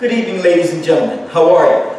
Good evening, ladies and gentlemen. How are you?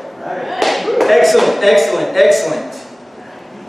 Excellent, excellent, excellent.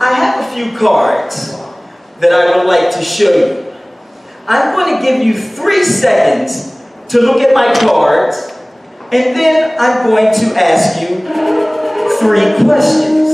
I have a few cards that I would like to show you. I'm going to give you three seconds to look at my cards, and then I'm going to ask you three questions.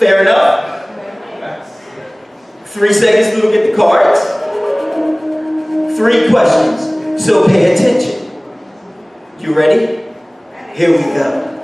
Fair enough? Three seconds to look at the cards. Three questions, so pay attention. You ready? Here we go.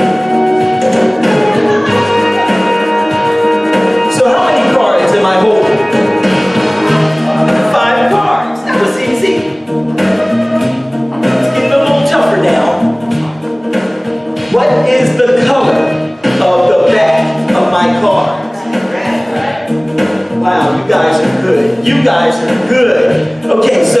good. Okay, so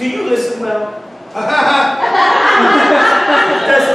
Do you listen well? does,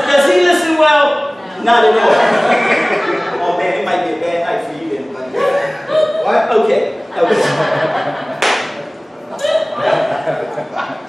does he listen well? No. Not at all. oh man, it might be a bad night for you then, buddy. What? Okay. okay.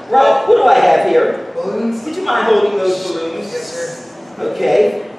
Rob, what do I have here? Balloons. Would you mind holding those balloons? Yes, sir. Okay.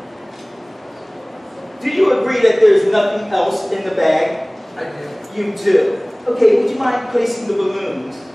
Do you agree that there's nothing else in the bag? I do. You do. Okay, would you mind placing the balloons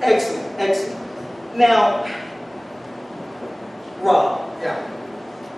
Excellent, excellent. Now, Rob. Yeah.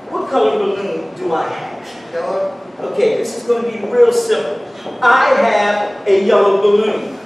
What color balloon do I have? Yellow. Okay, this is going to be real simple. I have a yellow balloon.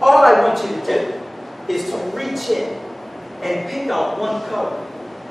All I want you to do is to reach in and pick out one color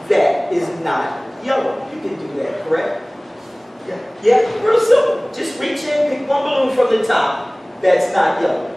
that is not yellow. You can do that, correct? Yeah. Yeah, real simple. Just reach in, pick one balloon from the top that's not yellow.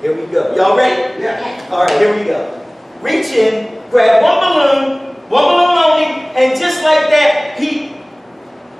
Here we go. Y'all ready? Yeah. All right, here we go. Reach in, grab one balloon, one balloon only, and just like that, he.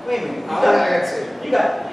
Wait a minute. You oh, got, I got two. You got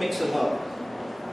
Mix them up.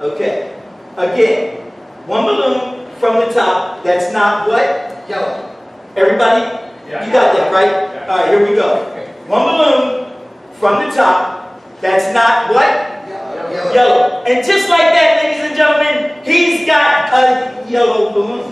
Okay. Again, one balloon from the top that's not what? Yellow. Everybody? Yeah. You got that, right? Yeah. All right, here we go. Okay. One balloon from the top that's not what? Yellow. yellow. yellow. And just like that, ladies and gentlemen, he's got a yellow balloon.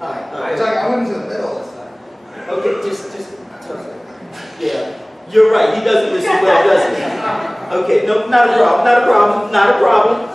all right, all right. I went into the middle this time. Okay, just, just, yeah. You're right, he doesn't listen well, does he? Okay, no, not a problem, not a problem, not a problem.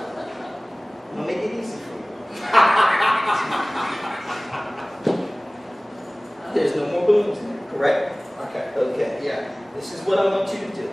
I'm gonna make it easy for you. There's no more balloons there, correct? Okay. Okay, yeah. This is what I want you to do.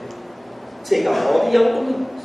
Take out all the yellow balloons.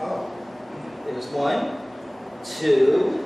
Oh. There's one, two,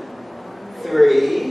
three,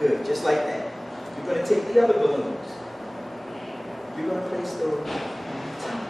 Good, just like that. You're going to take the other balloons. You're going to place those on the top.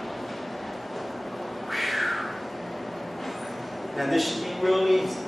Now, this should be real easy.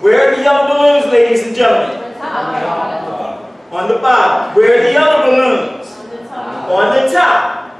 Where are the yellow balloons, ladies and gentlemen? On the top. On the bottom. Where are the other balloons? On the top. On the top.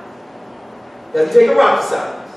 Doesn't take a rocket science.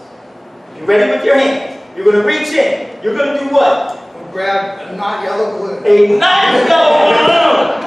You ready with your hands? You're going to reach in. You're going to do what? Grab a not yellow balloon. A not yellow balloon.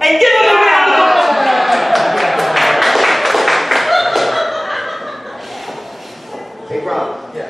And give them a round of applause. Hey, Rob, Yeah.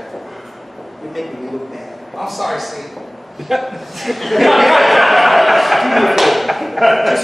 you're making me look bad. I'm sorry, Steve. Just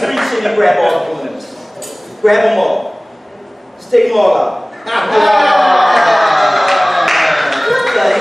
reach in and grab all the balloons. Grab them all. Just take them all out. Okay.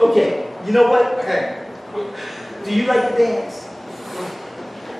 Okay, you know what? Okay. Do you like to dance?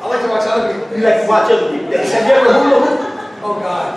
I like to watch other people You like to watch other people dance? Have you ever hula hoop? Oh, God.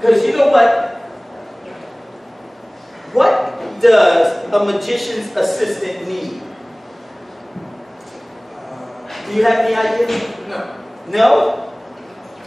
Because you know what? What does a magician's assistant need? Do you have any idea? no. No?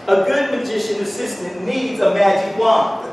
A good magician assistant needs a magic wand.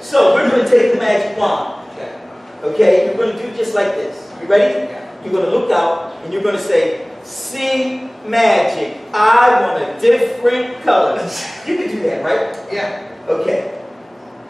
So we're going to take the magic wand. Okay. Okay? You're going to do just like this. You ready? Yeah. You're going to look out and you're going to say, C. Magic. I want a different color. You can do that, right? Yeah. Okay.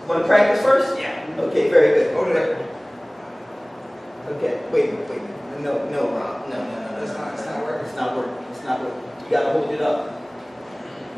Want to practice first? Yeah. Okay, very good. That. Okay, wait a minute, wait a minute. No, no, Rob. No, no, no, no. It's no, not- it's not working. It's not working. It's not working. You gotta hold it up.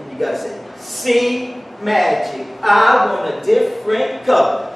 And you gotta say, C. Magic. I want a different color.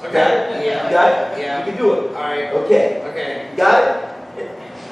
Got it? Yeah. You got it? Yeah. You can do it. All right. Okay. Okay. You got it?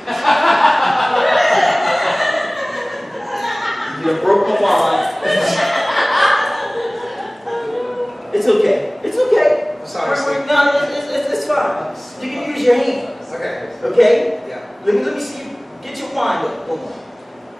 you broke my wand. it's okay. It's okay. I'm sorry, We're- we're- Steve. No, it's, it's, it's fine. You can use your hands. Okay. Okay? Yeah. Let me let me see you get your wine up. One more.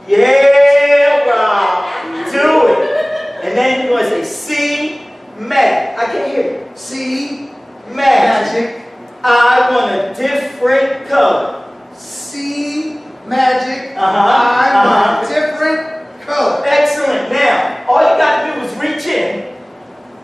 Yeah, Rob. Do it. And then you're gonna say C Mag. I can't hear you. See Mag. magic. I want a different color. C. Magic. Uh-huh, I uh-huh. want different color. Excellent. Now, all you gotta do is reach in.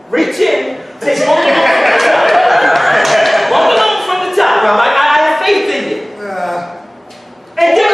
Reach in. Take one balloon from the top. One balloon from the top, Rob. I, I, I have faith in you. Uh, And give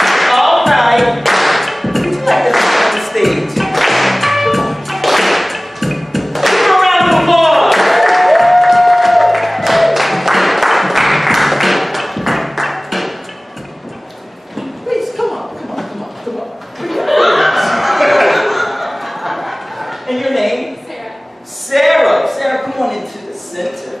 Sarah. Sarah, come on into the center.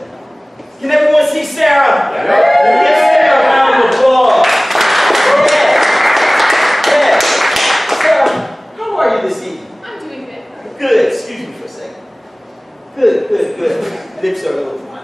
Can everyone see Sarah? Yeah. Give Sarah a round of applause. Yeah. Yeah. Sarah, how are you this evening? I'm doing good. Good. Excuse me for a second. Good, good, good. Lips are a little dry.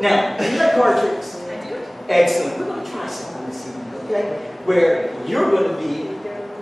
Now, do you like card tricks? I do. Excellent. We're going to try something this evening, okay? Where you're going to be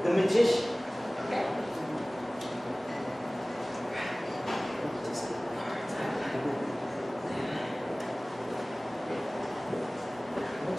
the magician. Okay. Just get the cards out.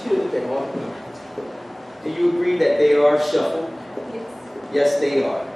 I want you to look at all the cards. Do you agree that they are shuffled? Yes. Yes, they are.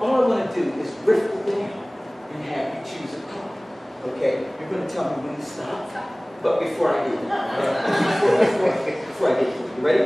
All I want to do is riffle down and have you choose a card. Okay? You're going to tell me when to stop. Stop. But before I get before, before, before I get to you ready?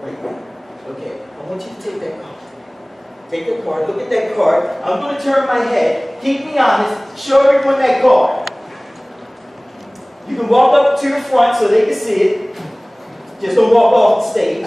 Right there. Okay. I want you to take that card. Take the card. Look at that card. I'm going to turn my head. Keep me honest. Show everyone that card. You can walk up to the front so they can see it. Just don't walk off the stage.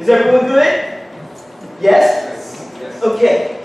Is everyone good? Yes? Yes. Okay.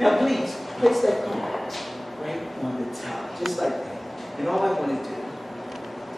Now please, place that card right on the top, just like that. And all I want to do,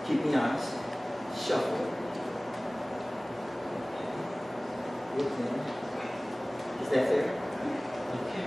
keep me honest, shuffle. Look in. Is that fair? Okay.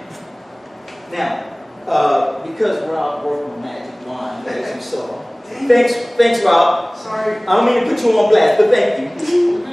Now, uh, because Rob worked on Magic Wand, as you saw. Thanks, thanks, Rob. Sorry. I don't mean to put you on blast, but thank you.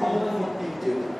All I want you to do,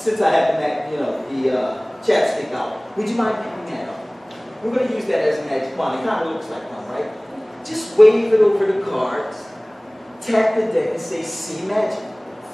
since I have the, mag- you know, the uh, chapstick out, would you mind picking that up? We're going to use that as a magic wand. It kind of looks like one, right? Just wave it over the cards, tap the deck, and say, "C. Magic,"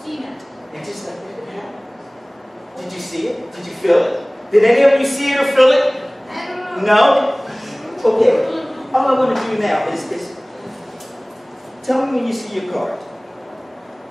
See that. and just like that, it happens. Did you see it? Did you feel it? Did any of you see it or feel it? I don't know. No? Okay. All I want to do now is, is tell me when you see your card.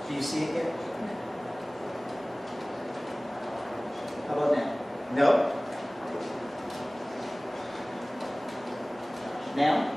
Do you see it yet? How about now? No? Now?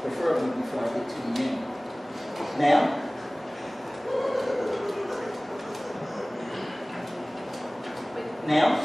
Preferably before I get to the end. Now? Now?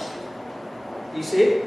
Do you see it?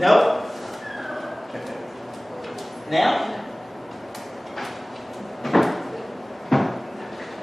No? Now?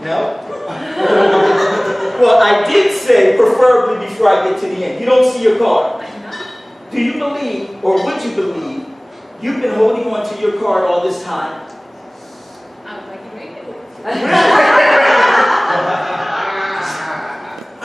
No? well, I did say preferably before I get to the end. You don't see your card. Do you believe, or would you believe, you've been holding on to your card all this time? I would like you to read it.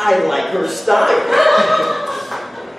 I like her style.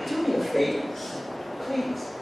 Do me a favor, please.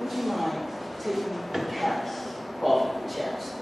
Would you mind taking the cap off of the chest?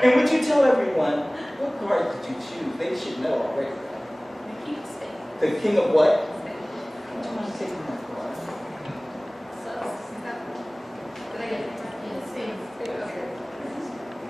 And would you tell everyone what card did you choose? They should know already. The keep space. The king of what? Would you mind taking that card? So, is that, did I get it? king of what?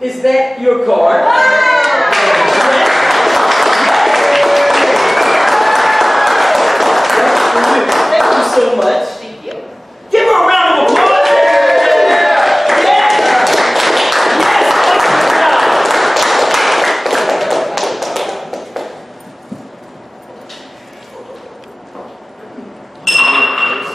Is that your card? Thank you so much. Thank you. Give her a round of applause. Yeah.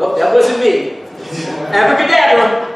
Oh, that wasn't me. Abracadabra.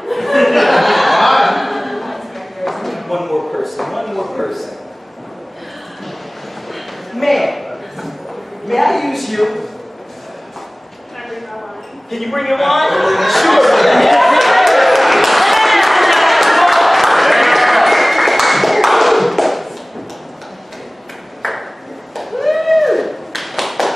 One more person, one more person. Ma'am, may I use you? Can you bring your wine? Sure.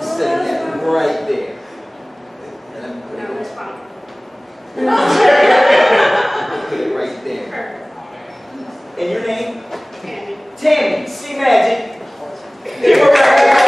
Just setting that right there. And I'm putting No, it- it's fine. put it right there. And your name? Tammy. Tammy, see magic. Give her a round.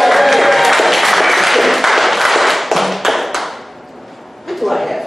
What do I have?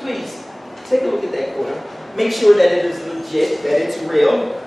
Please, take a look at that quarter. Make sure that it is legit, that it's real.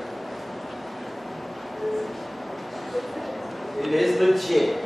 It is legit.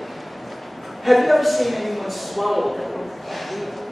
Have you ever seen anyone swallow that?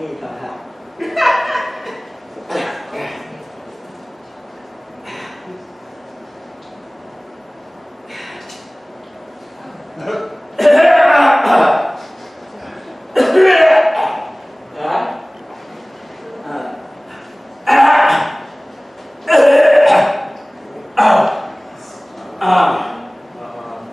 Nhìn.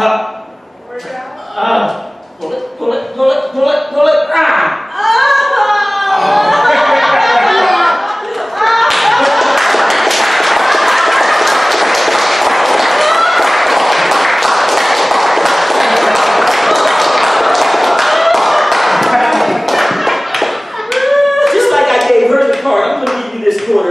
から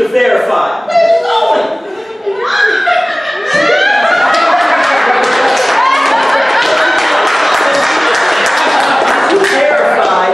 to verify. Where's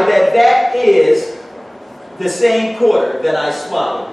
that that is the same quarter that I swallowed.